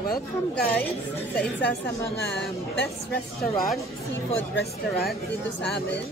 Welcome guys sa isa sa mga best restaurant, seafood restaurant dito sa amin.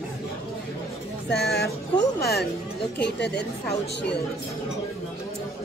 Sa Pullman, located in South Shields.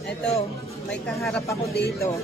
Ito, may kaharap ako dito.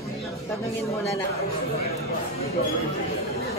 Tanungin muna na.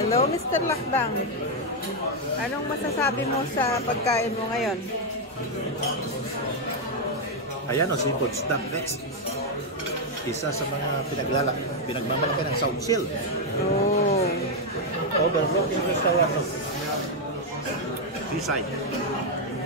Hello, Mr. Lakdang. Anong masasabi mo sa pagkain mo ngayon? Ayan o, seafood stuff next. Isa sa mga pinaglala, pinagmamalaki ng South Shield. Oh. Overlooking restaurant of Seaside.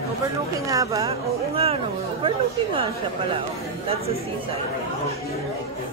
Overlooking nga ba? Oo nga, no. Overlooking nga siya pala. Oh. That's the seaside.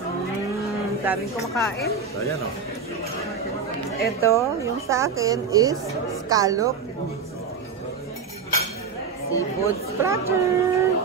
Mmm, daming kumakain. Ayan o. Ito, yung sa akin is scallop. Seafood splatter.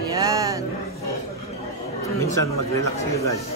Yan. Minsan mag-relax kayo guys.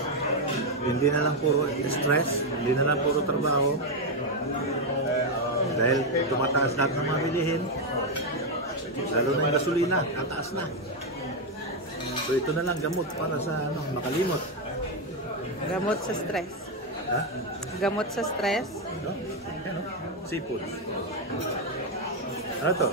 Hindi na lang puro stress, hindi na lang puro trabaho. Dahil tumataas lahat ng mga bilihin. Lalo na yung gasolina, tataas na. So ito na lang gamot para sa ano, makalimot. Gamot sa stress. Ha? Gamot sa stress. Ito? Yan o. Seafood. Ano to?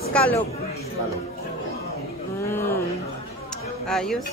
Scallop. Palo. Mmm. Ayos.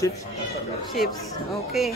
Chips. Chips. Okay.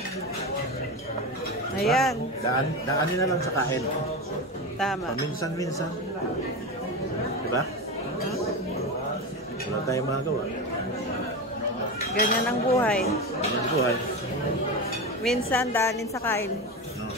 Ayan. Daan, daanin na lang sa kain. Tama. Paminsan-minsan. Diba? Wala tayong magagawa. Ganyan ang buhay. Ano ang buhay? Minsan, daanin sa kain. No.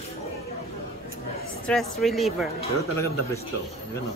Stress reliever. Pero talagang the best to. O.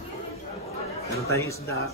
Meron tayong isda.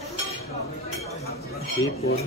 Hipon.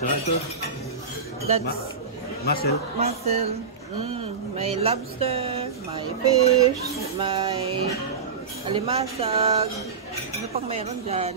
Saka ito, ma That's muscle. mussel. Mm, may lobster, may fish, may alimasag. Ano pang meron dyan?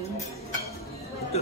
Ito,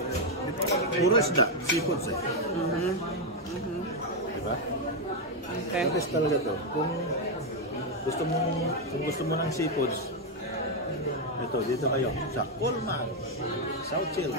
puro isda. Seafoods eh. Mhm. Mhm. Diba? Okay. The best talaga to. Kung gusto mo kung gusto mo ng seafoods, ito, dito kayo. Sa Coleman. South Chill.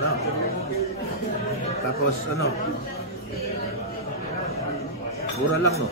No. Tapos, ano, mura lang, no?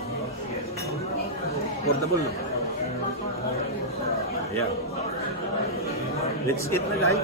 Affordable, no? Yeah. Let's eat na, guys.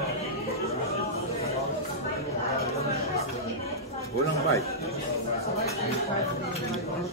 Unang bite.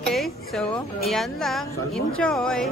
Okay, so, iyan lang. Enjoy!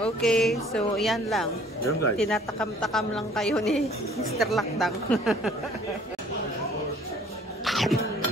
Okay, so lang. Yan, guys. Tinatakam-takam lang kayo ni Mr. Lakdang.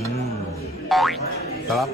Mm. Sarap.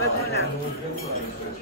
Wag mo na.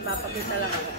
Papakita lang ako.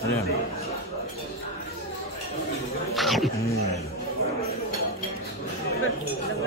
Ano yan? Mm. Lang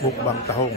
Mukbang tahong.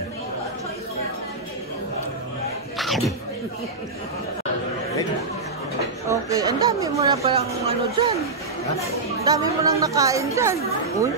Okay, ang dami mo na palang ano dyan. Ang dami mo nang nakain dyan. Uy,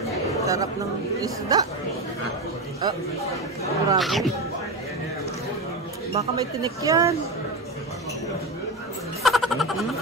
sarap ng isda. Ah, grabe. Baka may tinik yan. Hmm?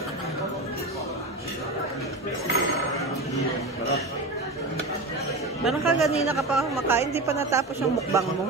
Sarap. Meron ka ganina ka pa kumakain, di pa natapos yung mukbang mo.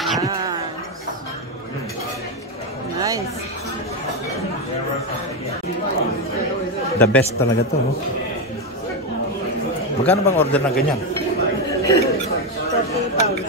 Ah. Nice. The best talaga to. Oh. Magkano bang order na ganyan? 40 pounds.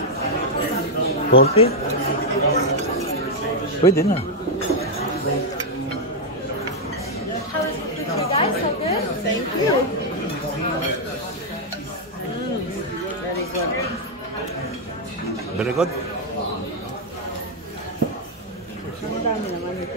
40? Pwede na. Very good.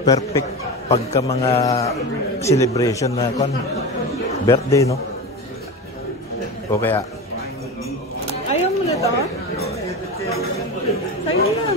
Perfect pagka mga celebration na kon birthday no. O kaya Ayaw mo na to? Sa'yo yan.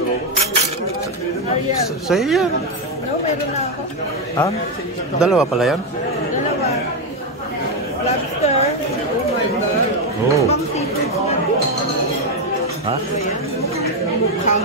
Ariel. sa'yo yan. No, meron na ako. Ha? Dalawa pala yan? Dalawa. Lobster. Oh my God. Oh. Ibang seafood. Ha? Mukhang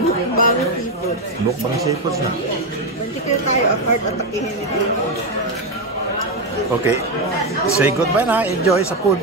mukbang seafood. Mukbang seafoods na. Hindi kaya tayo apart atakihin ito. Okay. Say goodbye na. Enjoy sa food.